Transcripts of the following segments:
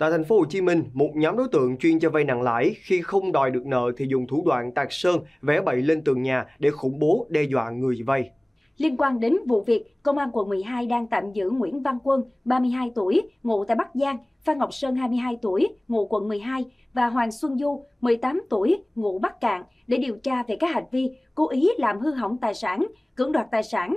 Tại thành phố Hồ Chí Minh, một nhóm đối tượng chuyên cho vay nặng lãi khi không đòi được nợ thì dùng thủ đoạn tạc sơn, vẽ bậy lên tường nhà để khủng bố đe dọa người vay. Liên quan đến vụ việc, Công an quận 12 đang tạm giữ Nguyễn Văn Quân, 32 tuổi, ngụ tại Bắc Giang, Phan Ngọc Sơn, 22 tuổi, ngụ quận 12 và Hoàng Xuân Du, 18 tuổi, ngụ Bắc Cạn để điều tra về các hành vi cố ý làm hư hỏng tài sản, cưỡng đoạt tài sản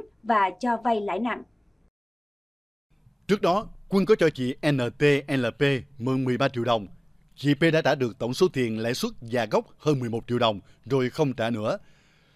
và cho vay lãi nặng. Trước đó, Quân có cho chị NTLP mượn 13 triệu đồng. Chị P đã trả được tổng số tiền lãi suất và gốc hơn 11 triệu đồng rồi không trả nữa.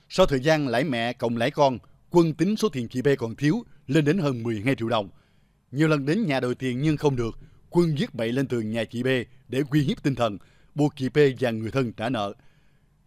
Sau thời gian lãi mẹ cộng lãi con, Quân tính số tiền chị P còn thiếu lên đến hơn 12 triệu đồng. Nhiều lần đến nhà đòi tiền nhưng không được, Quân viết bậy lên tường nhà chị B để uy hiếp tinh thần, buộc chị P và người thân trả nợ.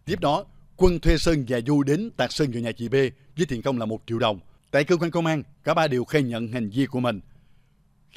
Tiếp đó, Quân thuê Sơn và Du đến tạc sơn vào nhà chị B với tiền công là 1 triệu đồng. Tại cơ quan công an, cả ba đều khai nhận hành vi của mình.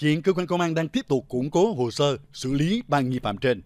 Hiện cơ quan công an đang tiếp tục củng cố hồ sơ, xử lý ba nghi phạm trên.